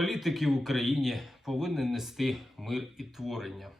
Політики в Україні повинні нести мир і творення.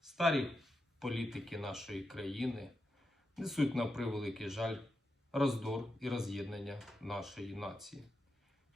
Старі політики нашої країни несуть на превеликий жаль роздор і роз'єднання нашої нації.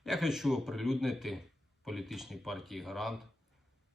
Я хочу оприлюднити політичній партії Гарант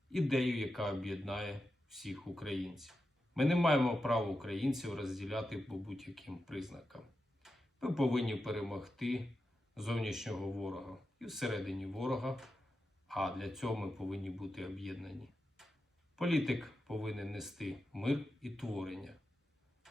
ідею, яка об'єднає всіх українців. Ми не маємо права українців розділяти по будь-яким признакам. Ми повинні перемогти зовнішнього ворога і всередині ворога, а для цього ми повинні бути об'єднані. Політик повинен нести мир і творення,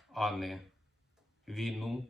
а не війну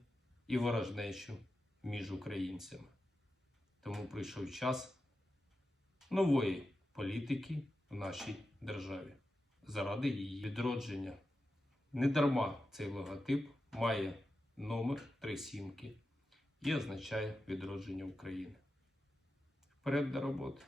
і ворожнечу між українцями. Тому прийшов час нової політики в нашій державі заради її відродження. Недарма цей логотип має номер три сімки і означає відродження України. Вперед до роботи!